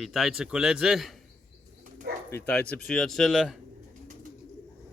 Witajcie koledzy. Witajcie przyjaciele.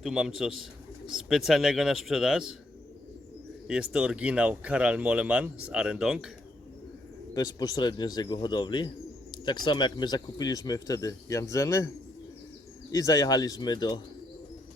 Tu mam coś specjalnego na sprzedaż. Jest to oryginał Karal Moleman z Arendong. Bezpośrednio z jego hodowli. Tak samo jak my zakupiliśmy wtedy Janzeny i zajechaliśmy do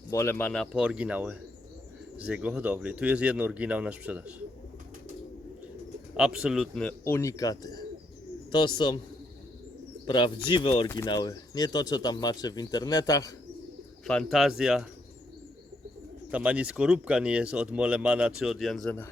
Molemana po oryginały z jego hodowli. Tu jest jeden oryginał na sprzedaż. Absolutne unikaty. To są prawdziwe oryginały. Nie to, co tam macie w internetach. Fantazja. Tam ani skorupka nie jest od Molemana czy od Janzena.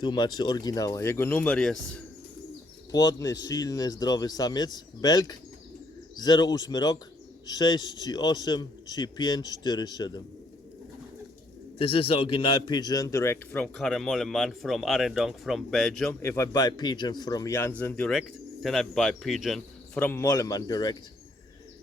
Tu macie oryginała. Jego numer jest płodny, silny, zdrowy samiec. Belk 08 rok 638 3547. This is the original pigeon direct from Karamoleman from Arendonk from Belgium. If I buy pigeon from Janssen direct, then I buy pigeon from Moleman direct.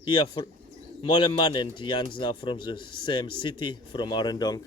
Here for Moleman and Janssen are from the same city from Arendonk.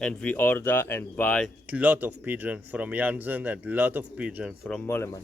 And we order and buy lot of pigeon from Janssen and lot of pigeon from Moleman.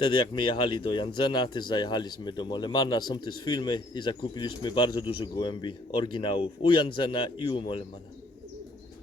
Wtedy jak my jechali do Janzena, też zajechaliśmy do Molemana, są też filmy i zakupiliśmy bardzo dużo gołębi oryginałów u Janzena i u Molemana.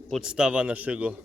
Podstawa naszego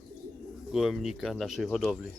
gołębnika, naszej hodowli.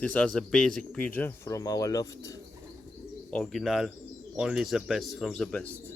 These are the basic pigeon from our loft. Original, only the best from the best.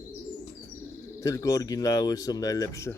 Tylko oryginały są najlepsze.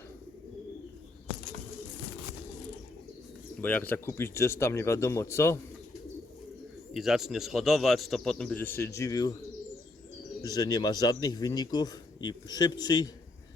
Bo jak zakupić gdzieś tam nie wiadomo co, i zaczniesz hodować, to potem będziesz się dziwił, że nie ma żadnych wyników i szybciej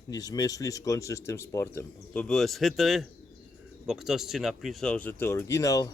niż myślisz kończysz tym sportem. Bo byłeś chytry, bo ktoś ci napisał, że to oryginał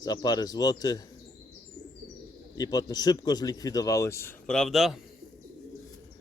za parę złotych i potem szybko zlikwidowałeś, prawda?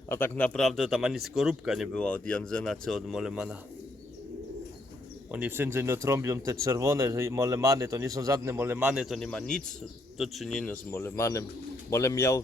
A tak naprawdę tam ani skorupka nie była od Janzena czy od Molemana. Oni wszędzie no trąbią te czerwone że molemany, to nie są żadne molemany, to nie ma nic do czynienia z molemanem. Molem miał,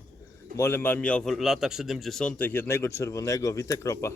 moleman miał w latach 70. jednego czerwonego witekropa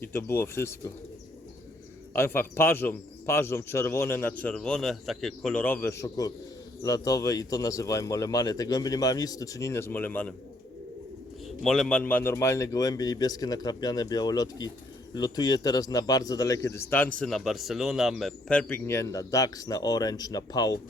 i to było wszystko. Einfach parzą, parzą czerwone na czerwone, takie kolorowe, szokolatowe i to nazywają molemany. Te gołębie nie mają nic do czynienia z molemanem. Moleman ma normalne gołębie niebieskie, nakrapiane białolotki. Lotuje teraz na bardzo dalekie dystanse, na Barcelona, na Perpignan, na Dax, na Orange, na Pau.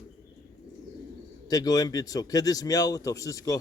Te gołębie, co kiedyś miał, to wszystko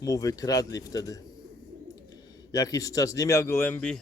mu wykradli wtedy. Jakiś czas nie miał gołębi,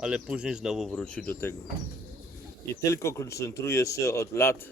ale później znowu wrócił do tego. I tylko koncentruje się od lat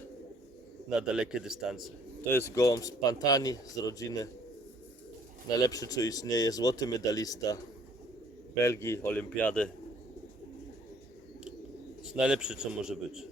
na dalekie dystanse. To jest gołąb z Pantani, z rodziny. Najlepszy, co istnieje, złoty medalista Belgii, Olimpiady. Jest najlepszy, co może być.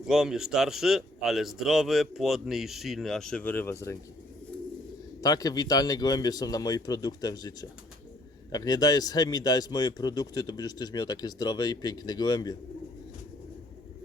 Gołąb jest starszy, ale zdrowy, płodny i silny, aż się wyrywa z ręki. Takie witalne gołębie są na moich produktach życia. Jak nie dajesz chemii, dajesz moje produkty, to będziesz też miał takie zdrowe i piękne gołębie.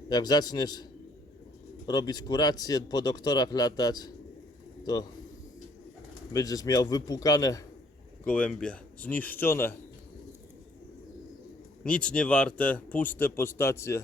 Jak zaczniesz robić kurację, po doktorach latać, to będziesz miał wypłukane gołębie, zniszczone, nic nie warte, puste postacje.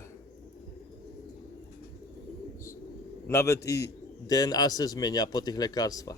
Nawet i DNA się zmienia po tych lekarstwach.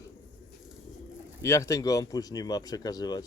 Jak ten gołąb później ma przekazywać?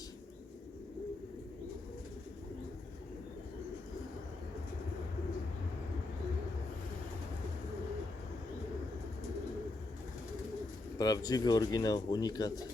Prawdziwy oryginał, unikat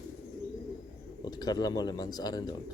od Karla Moleman z Arendong.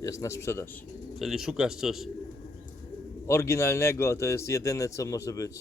Jest na sprzedaż. Jeżeli szukasz coś oryginalnego, to jest jedyne co może być.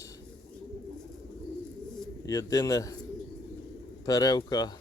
Jedyne perełka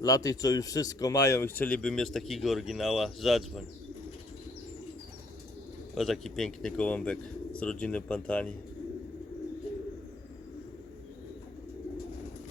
dla tych, co już wszystko mają i chcieliby mieć takiego oryginała, zadzwoń. O taki piękny gołąbek z rodziny Pantani.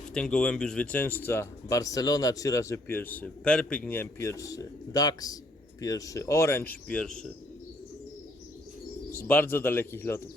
W tym gołębiu zwycięzca Barcelona trzy razy pierwszy, Perpignan pierwszy, Dax pierwszy, Orange pierwszy. Z bardzo dalekich lotów.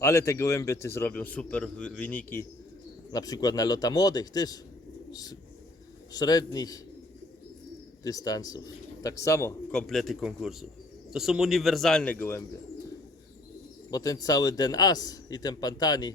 Ale te gołębie ty zrobią super wy- wyniki. Na przykład na lota młodych też. z Średnich dystansów. Tak samo komplety konkursów. To są uniwersalne gołębie. Bo ten cały Den As i ten Pantani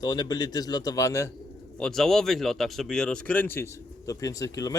to one były też lotowane w odzałowych lotach, żeby je rozkręcić do 500 km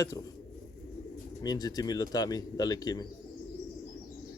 między tymi lotami dalekimi.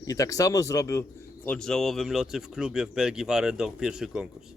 I tak samo zrobił w odzałowym locie w klubie w Belgii w Arendon pierwszy konkurs.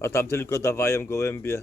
A tam tylko dawają gołębie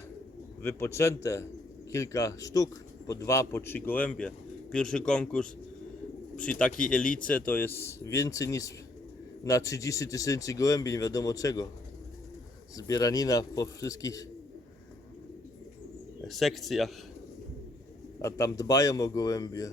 wypoczęte, kilka sztuk, po dwa, po trzy gołębie. Pierwszy konkurs przy takiej elice to jest więcej niż na 30 tysięcy gołębi, nie wiadomo czego. Zbieranina po wszystkich sekcjach, a tam dbają o gołębie.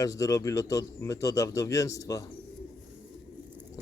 Każdy robi metoda wdowieństwa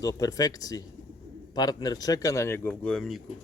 do perfekcji. Partner czeka na niego w gołębniku.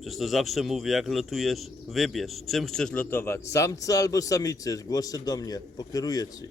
Przecież to zawsze mówię, jak lotujesz, wybierz, czym chcesz lotować. Samca albo samicę, zgłoś się do mnie, pokieruję ci.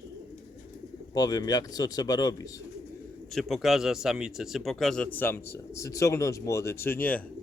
Powiem, jak co trzeba robić. Czy pokazać samicę, czy pokazać samcę, czy ciągnąć młody, czy nie.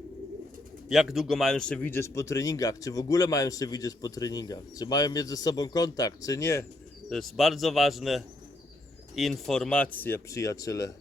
Jak długo mają się widzieć po treningach, czy w ogóle mają się widzieć po treningach, czy mają mieć ze sobą kontakt, czy nie. To jest bardzo ważne informacje, przyjaciele.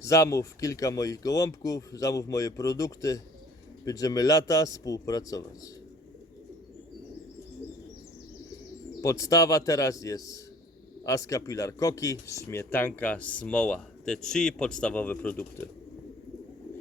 Zamów kilka moich gołąbków, zamów moje produkty. Będziemy lata współpracować. Podstawa teraz jest Aska Koki, śmietanka, smoła. Te trzy podstawowe produkty.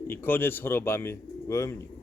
I koniec chorobami gołębników.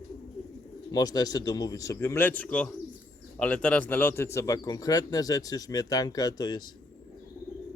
Można jeszcze domówić sobie mleczko, ale teraz na loty trzeba konkretne rzeczy. Śmietanka to jest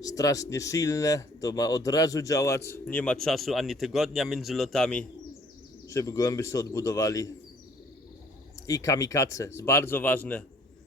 strasznie silne, to ma od razu działać. Nie ma czasu ani tygodnia między lotami, żeby gołębie się odbudowali. I kamikace, jest bardzo ważne.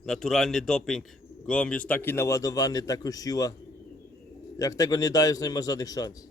Naturalny doping. Gołąb jest taki naładowany, taka siła. Jak tego nie dajesz, nie ma żadnych szans.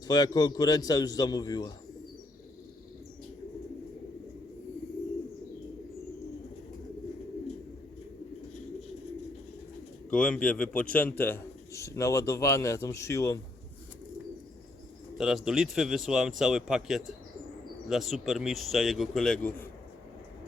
Twoja konkurencja już zamówiła. Gołębie wypoczęte, naładowane tą siłą. Teraz do Litwy wysłałem cały pakiet dla supermistrza i jego kolegów.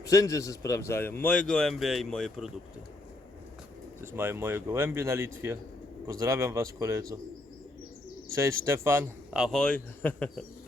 Wszędzie się sprawdzają. Moje gołębie i moje produkty. To mają moje gołębie na Litwie. Pozdrawiam Was koledzy. Cześć Stefan, ahoj.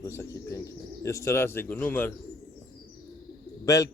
Piękny. Jeszcze raz jego numer. Belk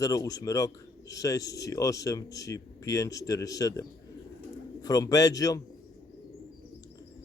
08 rok 638 3547 From Belgium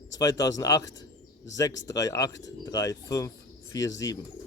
2008 638 3547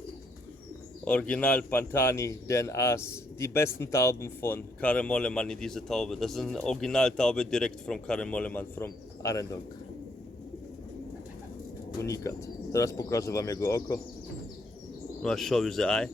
Original Pantani, Den Aas, die besten Tauben von Karim Mollemann in diese Taube. Das ist eine Originaltaube direkt von Karim Mollemann, from Arendonk. Unikat. Teraz pokażę wam jego oko. No, show you the eye.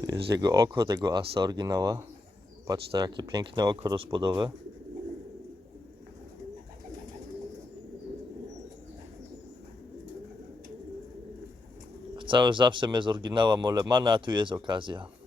Tu jest jego oko, tego asa oryginała. Patrzcie jakie piękne oko rozpodowe. Całe zawsze z oryginała Molemana, a tu jest okazja.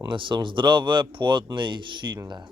One są zdrowe, płodne i silne.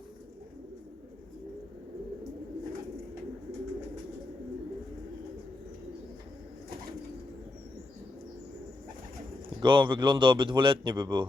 Gołąb wygląda obydwuletnie by był.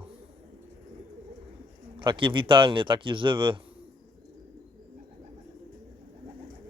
Taki witalny, taki żywy.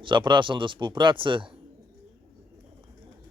Zapraszam do współpracy.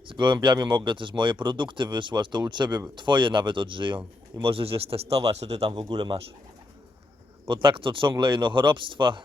Z gołębiami mogę też moje produkty wysłać, to u Ciebie Twoje nawet odżyją. I możesz je testować, co Ty tam w ogóle masz. Bo tak to ciągle ino chorobstwa.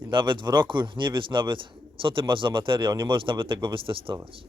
I nawet w roku nie wiesz nawet, co Ty masz za materiał. Nie możesz nawet tego wytestować.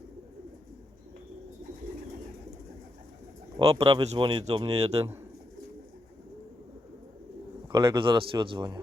O, prawie dzwoni do mnie jeden. Kolego, zaraz Ci odzwonię.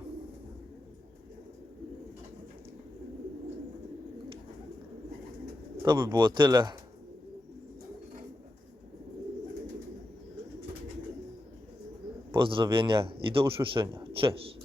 To by było tyle. Pozdrowienia i do usłyszenia. Cześć.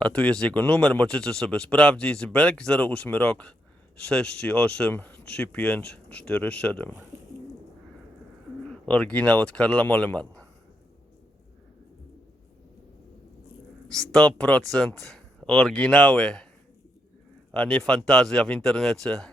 A tu jest jego numer, możecie sobie sprawdzić. Belk 08 rok 638 3547 Oryginał od Karla Moleman 100% oryginały, a nie fantazja w internecie.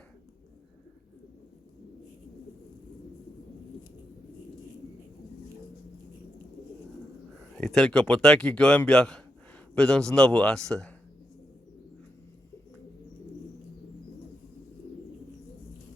I tylko po takich gołębiach będą znowu asy.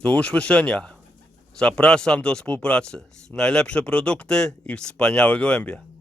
Do usłyszenia. Zapraszam do współpracy. Najlepsze produkty i wspaniałe gołębie.